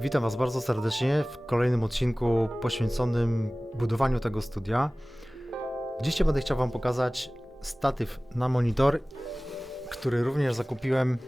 Witam Was bardzo serdecznie w kolejnym odcinku poświęconym budowaniu tego studia. Dzisiaj będę chciał Wam pokazać statyw na monitor, który również zakupiłem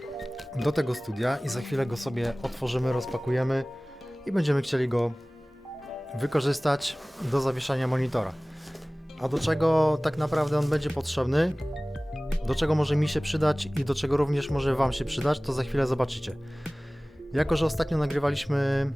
do tego studia i za chwilę go sobie otworzymy, rozpakujemy i będziemy chcieli go wykorzystać do zawieszania monitora. A do czego tak naprawdę on będzie potrzebny, do czego może mi się przydać i do czego również może Wam się przydać, to za chwilę zobaczycie. Jako, że ostatnio nagrywaliśmy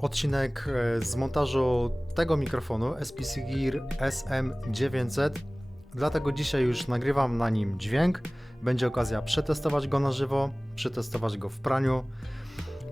odcinek e, z montażu tego mikrofonu SPC Gear SM900, dlatego dzisiaj już nagrywam na nim dźwięk. Będzie okazja przetestować go na żywo, przetestować go w praniu.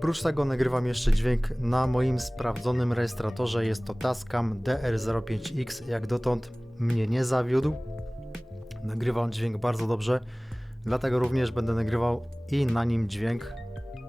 Prócz tego nagrywam jeszcze dźwięk na moim sprawdzonym rejestratorze. Jest to Tascam DR05X. Jak dotąd mnie nie zawiódł. Nagrywam dźwięk bardzo dobrze, dlatego również będę nagrywał i na nim dźwięk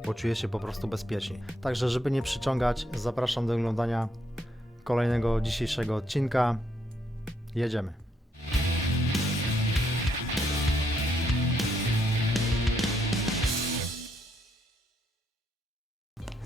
poczuję się po prostu bezpiecznie. Także, żeby nie przyciągać, zapraszam do oglądania kolejnego dzisiejszego odcinka. Jedziemy.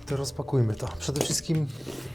To rozpakujmy to. Przede wszystkim,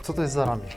co to jest za ramię?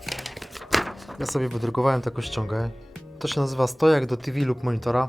Ja sobie wydrukowałem taką ściągę. To się nazywa stojak do TV lub monitora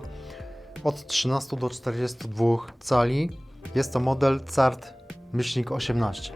od 13 do 42 cali. Jest to model CART myślnik 18.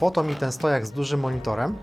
Po to mi ten stojak z dużym monitorem,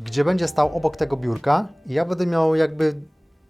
gdzie będzie stał obok tego biurka i ja będę miał jakby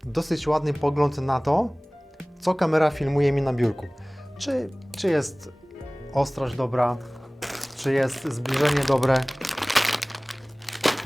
dosyć ładny pogląd na to, co kamera filmuje mi na biurku. Czy, czy jest ostrość dobra, czy jest zbliżenie dobre,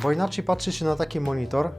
bo inaczej patrzy się na taki monitor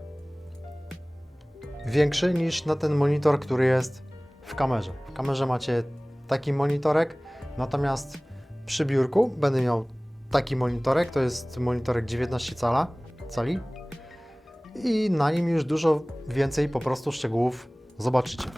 większy niż na ten monitor, który jest w kamerze. W kamerze macie taki monitorek, Natomiast przy biurku będę miał taki monitorek, to jest monitorek 19 cala, cali i na nim już dużo więcej po prostu szczegółów zobaczycie.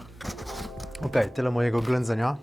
Ok, tyle mojego ględzenia.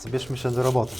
Zabierzmy się do roboty,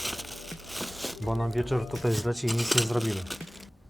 bo nam wieczór tutaj zleci i nic nie zrobimy.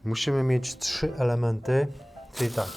Musimy mieć trzy elementy, czyli tak.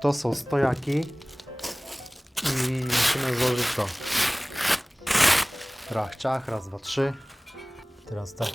To są stojaki i musimy złożyć to. Rach, ciach, raz, dwa, trzy. Teraz tak,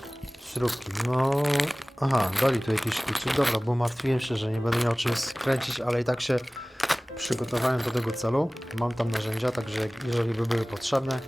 śrubki. No, aha, dali tu jakiś kluczyk. Dobra, bo martwiłem się, że nie będę miał czym skręcić, ale i tak się przygotowałem do tego celu. Mam tam narzędzia, także jeżeli by były potrzebne.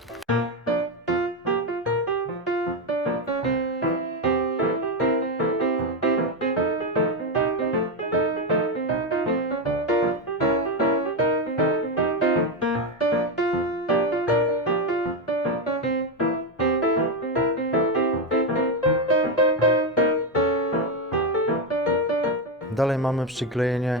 Dalej mamy przyklejenie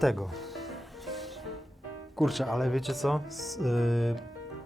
tego. Kurczę, ale wiecie co? S-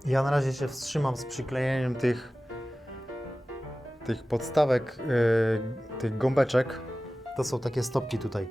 yy, ja na razie się wstrzymam z przyklejeniem tych tych podstawek, yy, tych gąbeczek. To są takie stopki tutaj.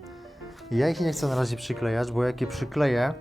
Ja ich nie chcę na razie przyklejać, bo jak je przykleję,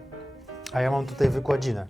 a ja mam tutaj wykładzinę.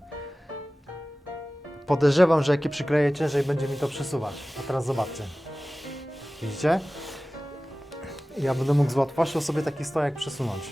Podejrzewam, że jak je przykleję, ciężej będzie mi to przesuwać. A teraz zobaczcie. Widzicie? Ja będę mógł z łatwością sobie taki stojak przesunąć.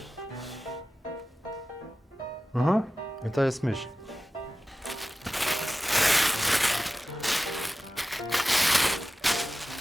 Aha. I to jest myśl.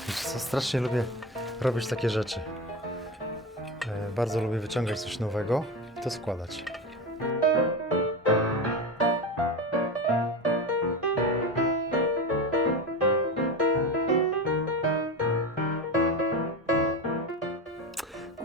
Wiecie co, strasznie lubię robić takie rzeczy. E, bardzo lubię wyciągać coś nowego i to składać.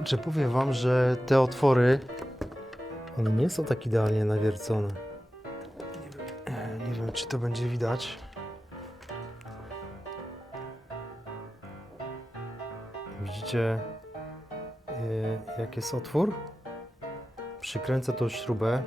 Kurczę, powiem wam, że te otwory one nie są tak idealnie nawiercone. Nie wiem, e, nie wiem czy to będzie widać. Widzicie, e, jak jest otwór? Przykręcę tą śrubę.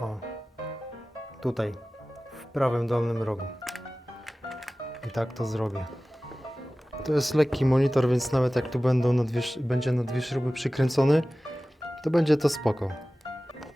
O, tutaj, w prawym dolnym rogu. I tak to zrobię. To jest lekki monitor, więc nawet jak tu będą na dwie, będzie na dwie śruby przykręcony, to będzie to spoko.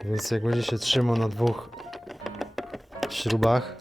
Więc jak będzie się trzymał na dwóch śrubach,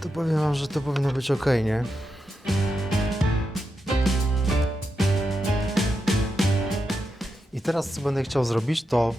to powiem wam, że to powinno być ok, nie? teraz co będę chciał zrobić, to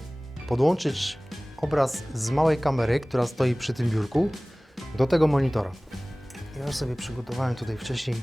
podłączyć obraz z małej kamery, która stoi przy tym biurku, do tego monitora. Ja już sobie przygotowałem tutaj wcześniej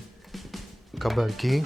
kabelki.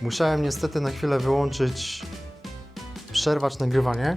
Musiałem niestety na chwilę wyłączyć, przerwać nagrywanie,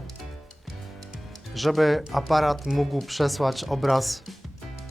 żeby aparat mógł przesłać obraz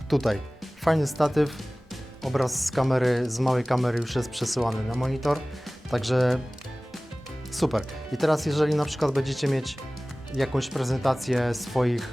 tutaj. Fajny statyw, obraz z kamery, z małej kamery już jest przesyłany na monitor, także super. I teraz jeżeli na przykład będziecie mieć jakąś prezentację swoich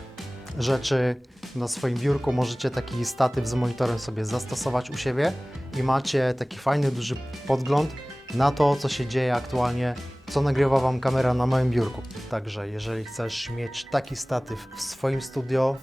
rzeczy na swoim biurku, możecie taki statyw z monitorem sobie zastosować u siebie i macie taki fajny, duży podgląd na to, co się dzieje aktualnie, co nagrywa Wam kamera na małym biurku. Także jeżeli chcesz mieć taki statyw w swoim studio,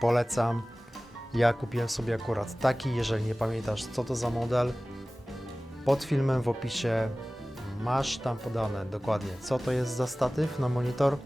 polecam. Ja kupiłem sobie akurat taki, jeżeli nie pamiętasz co to za model, pod filmem w opisie masz tam podane dokładnie co to jest za statyw na monitor.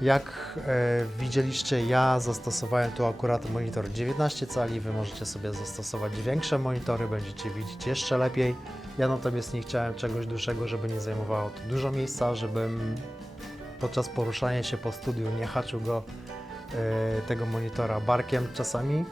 Jak e, widzieliście, ja zastosowałem tu akurat monitor 19 cali, Wy możecie sobie zastosować większe monitory, będziecie widzieć jeszcze lepiej. Ja natomiast nie chciałem czegoś dłuższego, żeby nie zajmowało to dużo miejsca, żebym podczas poruszania się po studiu nie haczył go e, tego monitora barkiem czasami,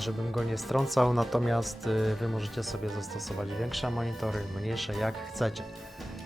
żebym go nie strącał, natomiast e, Wy możecie sobie zastosować większe monitory, mniejsze jak chcecie.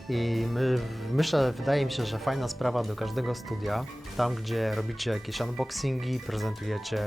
I my, myślę, wydaje mi się, że fajna sprawa do każdego studia, tam gdzie robicie jakieś unboxingi, prezentujecie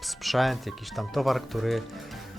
sprzęt, jakiś tam towar, który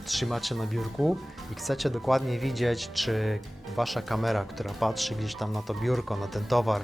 trzymacie na biurku i chcecie dokładnie widzieć, czy wasza kamera, która patrzy gdzieś tam na to biurko, na ten towar,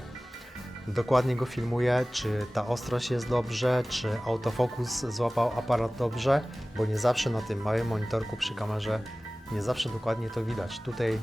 dokładnie go filmuje, czy ta ostrość jest dobrze, czy autofokus złapał aparat dobrze, bo nie zawsze na tym małym monitorku przy kamerze nie zawsze dokładnie to widać. Tutaj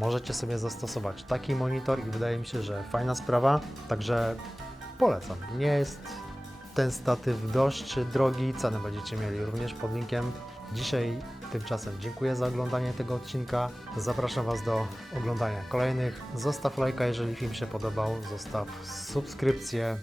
możecie sobie zastosować taki monitor i wydaje mi się, że fajna sprawa, także polecam. Nie jest ten statyw dość drogi, cenę będziecie mieli również pod linkiem. Dzisiaj tymczasem dziękuję za oglądanie tego odcinka. Zapraszam Was do oglądania kolejnych. Zostaw lajka, jeżeli film się podobał. Zostaw subskrypcję.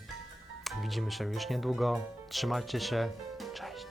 Widzimy się już niedługo. Trzymajcie się. Cześć.